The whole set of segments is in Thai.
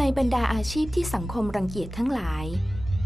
ในบรรดาอาชีพที่สังคมรังเกียจทั้งหลาย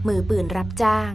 มือปืนรับจ้าง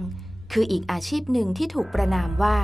คืออีกอาชีพหนึ่งที่ถูกประนามว่า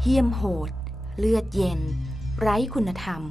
เหี้ยมโหด เลือดเย็น ไร้คุณธรรม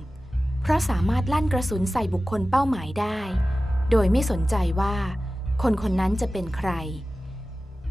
เพราะสามารถลั่นกระสุนใส่บุคคลเป้าหมายได้ โดยไม่สนใจว่า คนคนนั้นจะเป็นใคร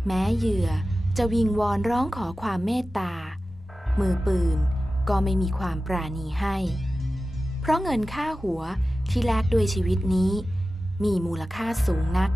แม้เหยื่อจะวิงวอนร้องขอความเมตตา มือปืนก็ไม่มีความปราณีให้ เพราะเงินค่าหัวที่แลกด้วยชีวิตนี้ มีมูลค่าสูงนัก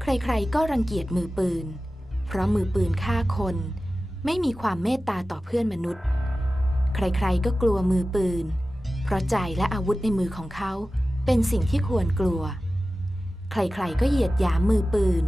ใครๆก็รังเกียจมือปืน เพราะมือปืนฆ่าคน ไม่มีความเมตตาต่อเพื่อนมนุษย์ ใครๆก็กลัวมือปืน เพราะใจและอาวุธในมือของเขาเป็นสิ่งที่ควรกลัว ใครๆก็เหยียดหยามมือปืน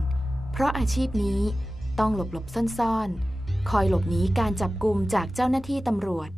เพราะอาชีพนี้ต้องหลบหลบๆซ่อนๆ คอยหลบหนีการจับกลุมจากเจ้าหน้าที่ตำรวจ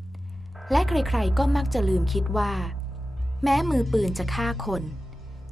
และใครๆก็มักจะลืมคิดว่า แม้มือปืนจะฆ่าคน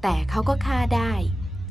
แต่เขาก็ฆ่าได้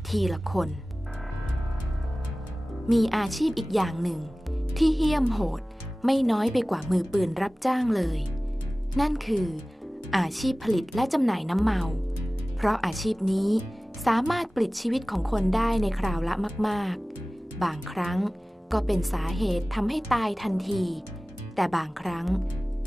ทีละคน มีอาชีพอีกอย่างหนึ่ง ที่เหี้ยมโหดไม่น้อยไปกว่ามือปืนรับจ้างเลย นั่นคือ อาชีพผลิตและจำหน่ายน้ำเมา เพราะอาชีพนี้สามารถปลิดชีวิตของคนได้ในคราวละมาก ๆ บางครั้งก็เป็นสาเหตุทำให้ตายทันที แต่บางครั้ง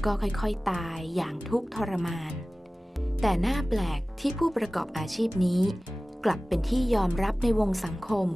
ก็ค่อย ๆ ตายอย่างทุกข์ทรมาน แต่หน่าแปลกที่ผู้ประกอบอาชีพนี้ กลับเป็นที่ยอมรับในวงสังคม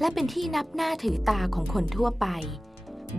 และเป็นที่นับหน้าถือตาของคนทั่วไป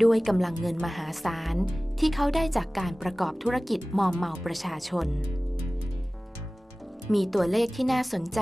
ด้วยกำลังเงินมหาศาลที่เขาได้จากการประกอบธุรกิจมอมเมาประชาชน มีตัวเลขที่น่าสนใจ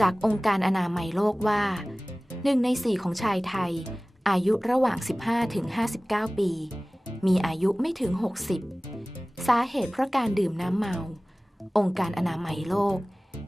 จากองค์การอนามัยโลกว่าหนึ่งในสี่ของชายไทย อายุระหว่าง 15 ถึง 59 ปี มีอายุไม่ถึง 60 สาเหตุเพราะการดื่มน้ำเมา องค์การอนามัยโลก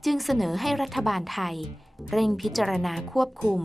จึงเสนอให้รัฐบาลไทย เร่งพิจารณาควบคุม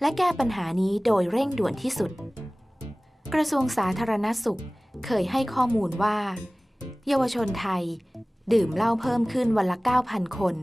และแก้ปัญหานี้โดยเร่งด่วนที่สุด กระทรวงสาธารณสุขเคยให้ข้อมูลว่า เยาวชนไทย ดื่มเหล้าเพิ่มขึ้นวันละ 9,000 คน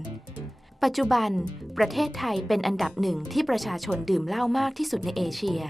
ปัจจุบันประเทศไทยเป็นอันดับหนึ่งที่ประชาชนดื่มเหล้ามากที่สุดในเอเชีย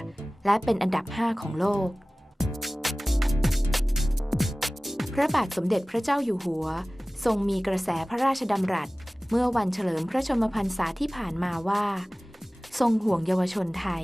และเป็นอันดับ 5 ของโลก พระบาทสมเด็จพระเจ้าอยู่หัว ทรงมีกระแสพระราชดำรัส เมื่อวันเฉลิมพระชนมพรรษาที่ผ่านมาว่า ทรงห่วงเยาวชนไทย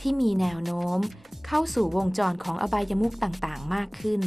ที่มีแนวโน้ม เข้าสู่วงจรของอบายมุขต่างๆ มากขึ้น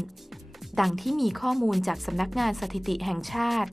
ดังที่มีข้อมูลจากสำนักงานสถิติแห่งชาติ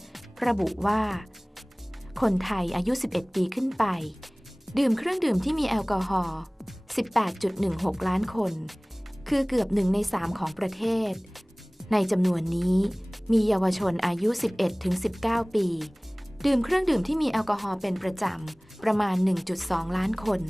ระบุว่า คนไทยอายุ 11 ปีขึ้นไป ดื่มเครื่องดื่มที่มีแอลกอฮอล์ 18.16 ล้านคน คือเกือบหนึ่งใน3ของประเทศ ในจำนวนนี้ มีเยาวชนอายุ 11-19 ปี ดื่มเครื่องดื่มที่มีแอลกอฮอล์เป็นประจำ ประมาณ 1.2 ล้านคน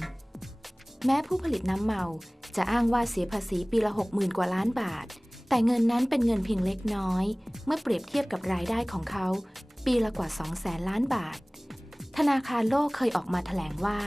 แม้ผู้ผลิตน้ำเมาจะอ้างว่าเสียภาษีปีละ 60,000 กว่าล้านบาท แต่เงินนั้นเป็นเงินเพียงเล็กน้อย เมื่อเปรียบเทียบกับรายได้ของเขา ปีละกว่า2แสนล้านบาท ธนาคารโลกเคยออกมาแถลงว่า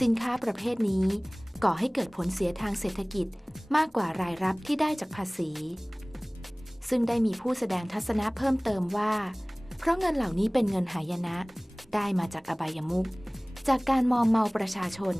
สินค้าประเภทนี้ก่อให้เกิดผลเสียทางเศรษฐกิจมากกว่ารายรับที่ได้จากภาษี ซึ่งได้มีผู้แสดงทัศนะเพิ่มเติมว่า เพราะเงินเหล่านี้เป็นเงินหายนะ ได้มาจากอบายมุขจากการมอมเมาประชาชน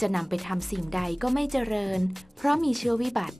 จะนำไปทำสิ่งใดก็ไม่เจริญ เพราะมีเชื้อวิบัติ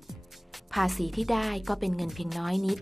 ภาษีที่ได้ก็เป็นเงินเพียงน้อยนิด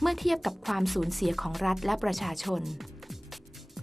เมื่อเทียบกับความสูญเสียของรัฐและประชาชน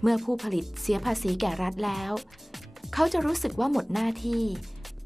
เมื่อผู้ผลิตเสียภาษีแก่รัฐแล้ว เขาจะรู้สึกว่าหมดหน้าที่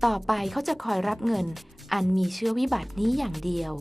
ต่อไปเขาจะคอยรับเงินอันมีเชื้อวิบัตินี้อย่างเดียว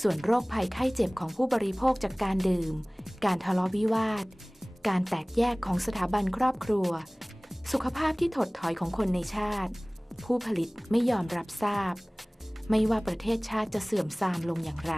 ส่วนโรคภัยไข้เจ็บของผู้บริโภคจากการดื่ม การทะเลาะวิวาท การแตกแยกของสถาบันครอบครัว สุขภาพที่ถดถอยของคนในชาติ ผู้ผลิตไม่ยอมรับทราบ ไม่ว่าประเทศชาติจะเสื่อมทรามลงอย่างไร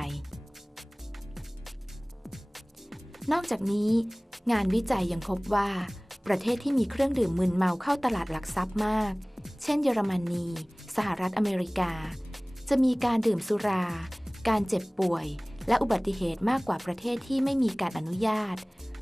นอกจากนี้ งานวิจัยยังพบว่า ประเทศที่มีเครื่องดื่มมึนเมาเข้าตลาดหลักทรัพย์มาก เช่น เยอรมนี สหรัฐอเมริกา จะมีการดื่มสุรา การเจ็บป่วย และอุบัติเหตุมากกว่าประเทศที่ไม่มีการอนุญาต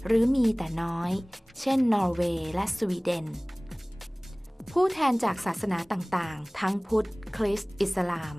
หรือมีแต่น้อย เช่น นอร์เวย์และสวีเดน ผู้แทนจากศาสนาต่างๆ ทั้งพุทธ คริสต์ อิสลาม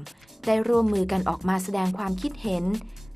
ได้ร่วมมือกันออกมาแสดงความคิดเห็น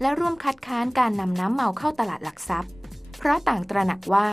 และร่วมคัดค้านการนำน้ำเมาเข้าตลาดหลักทรัพย์ เพราะต่างตระหนักว่า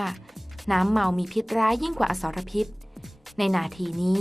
น้ำเมามีพิษร้ายยิ่งกว่าอสรพิษ ในนาทีนี้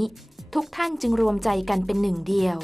ทุกท่านจึงรวมใจกันเป็นหนึ่งเดียว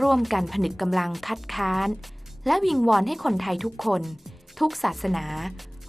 ร่วมกันผนึกกำลังคัดค้าน และวิงวอนให้คนไทยทุกคน ทุกศาสนา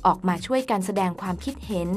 ออกมาช่วยกันแสดงความคิดเห็น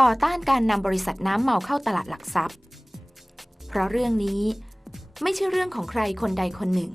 ต่อต้านการนำบริษัทน้ำเมาเข้าตลาดหลักทรัพย์ เพราะเรื่องนี้ไม่ใช่เรื่องของใครคนใดคนหนึ่ง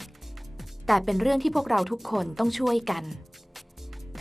แต่เป็นเรื่องที่พวกเราทุกคนต้องช่วยกัน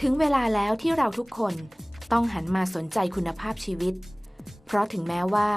ถึงเวลาแล้วที่เราทุกคนต้องหันมาสนใจคุณภาพชีวิต เพราะถึงแม้ว่า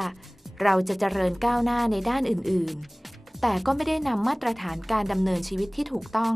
เราจะเจริญก้าวหน้าในด้านอื่น ๆ แต่ก็ไม่ได้นำมาตรฐานการดำเนินชีวิตที่ถูกต้อง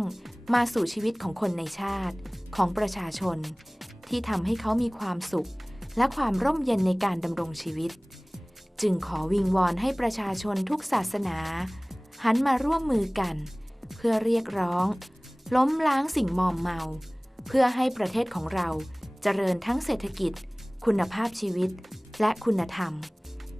มาสู่ชีวิตของคนในชาติ ของประชาชน ที่ทำให้เขามีความสุข และความร่มเย็นในการดำรงชีวิต จึงขอวิงวอนให้ประชาชนทุกศาสนา หันมาร่วมมือกัน เพื่อเรียกร้อง ล้มล้างสิ่งมอมเมา เพื่อให้ประเทศของเราเจริญทั้งเศรษฐกิจ คุณภาพชีวิต และคุณธรรม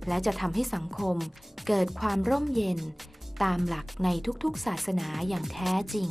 และจะทำให้สังคมเกิดความร่มเย็น ตามหลักในทุกๆศาสนาอย่างแท้จริง